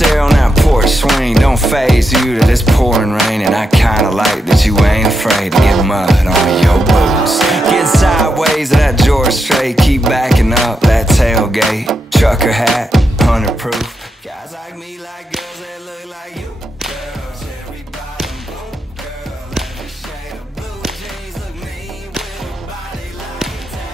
there on that porch swing don't phase you that it's pouring rain And I kinda like that you ain't afraid to get mud on your boots. Get sideways of that George Strait Keep backing up that tailgate. Trucker hat, 100 proof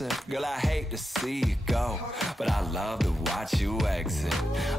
impressive. Girl, I hate to see you go, but I love to watch you exit.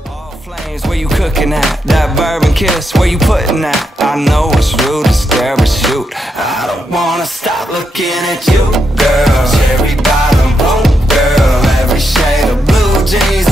All flames, where you cooking at? That bourbon kiss, where you putting that? I know it's rude to stare, but shoot, I don't wanna stop looking at you, girl. Cherry bottom blue, girl. Every shade of blue jeans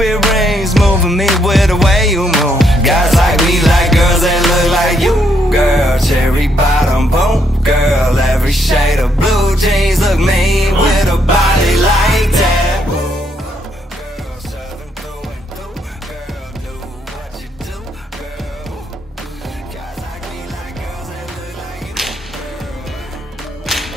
hoopy rings. Moving me with the way you move.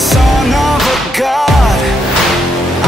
Son of a god.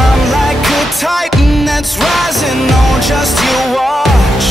I'm like a titan that's rising on just you watch.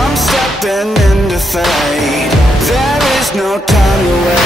I'm stepping into fate. There is no time to waste.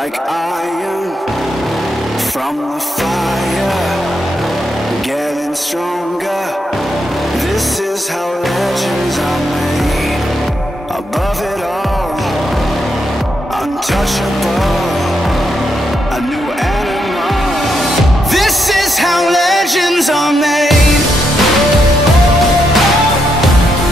like iron from the fire, getting strong.